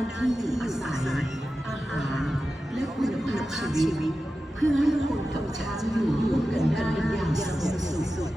านที่อยู่อาศัย อาหาร และคุณภาพชีวิต เพื่อให้คนกับช้างอยู่ร่วมกันได้อย่างสงบสุข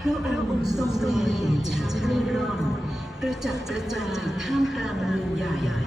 พระองค์ทรงแลเห็นช้างเร่ร่อนกระจัดกระจายท่ามกลางเมืองใหญ่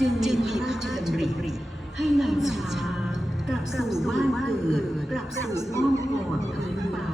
จึงมีพระราชดำริให้นำช้างกลับสู่บ้านเกิดกลับสู่อ้อมกอดพื้นป่า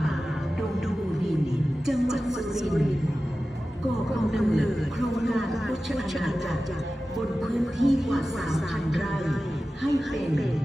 ดงดูดินจังหวัดสุรินทร์ ก่อกำเนิดโครงการพุทธอาณาจักรบนพื้นที่กว่า 3,000 ไร่ ให้เป็น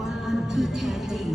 บ้านที่แท้จริง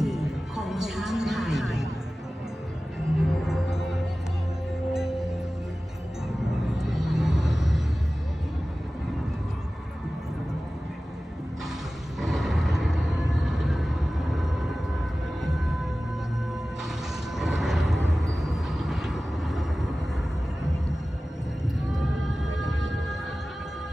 ของช้างไทย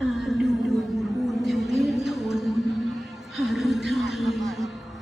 อาดูบูนทวศทนหารุไทย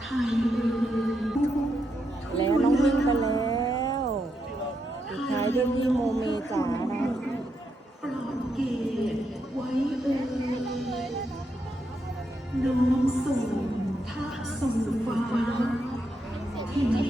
ไทยแล้วน้องวิ่งไปแล้วสุดท้ายด้วยพี่โมเมจ๋านะปลอดเกตไว้เอ่ยน้อมส่งท่าส่งฟ้าที่ทิ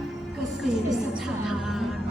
พย์เกษตรสถาน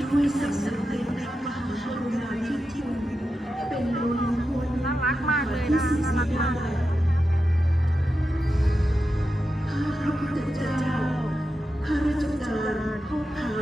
ด้วยสำนึกในพระมหากรุณาธิคุณ เป็นล้นพ้นน่ารักมากเลยนะน่ารักมากเลยข้าพระพุทธเจ้าข้าราชการพ่อค้า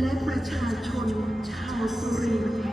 และประชาชนชาวสุรินทร์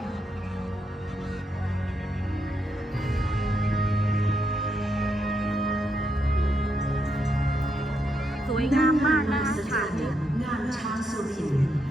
สวยงามมากนะสถานที่งานช้างสุรินทร์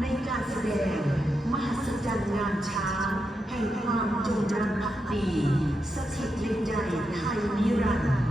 ในการแสดง มหัศจรรย์งานช้างแห่งความจงรักภักดีสถิตในใจไทยนิรันดร์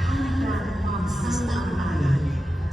ท่าทางความเศร้าต่ำหนึ่ง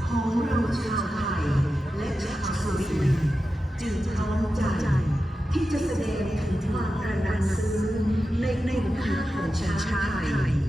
ของเราชาวไทยและชาวสวีดจะทำใจที่จะแสดงถึงความกระหนักซึ้งในในค่าของชาติไทย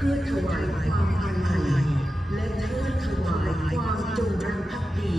เพื่อถวายความอาลัยและเพื่อถวายความจงรักภักดี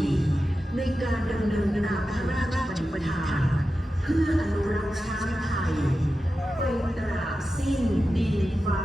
ในการดำเนินงานพระราชปฏิปทาเพื่ออนุรักษ์ช้างไทย ไปตราบสิ้นดินฟ้า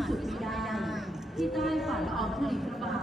ที่สุดไม่ได้ ที่ใต้ฝ่าละอองธุลีพระบาท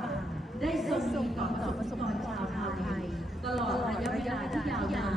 ได้ทรงมีต่อประสบกรชาวไทย ตลอดระยะเวลาที่ยาวนาน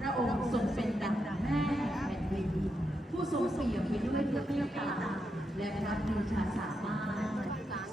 พระองค์ทรงเป็นดังแม่แผ่นดินผู้ทรงเปี่ยมไปด้วยพระเมตตาและพระปรีชาสามารถ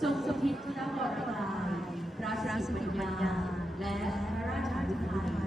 ทรงสถิตพระวรกายพระสิริปัญญาและพระราชาธิไทย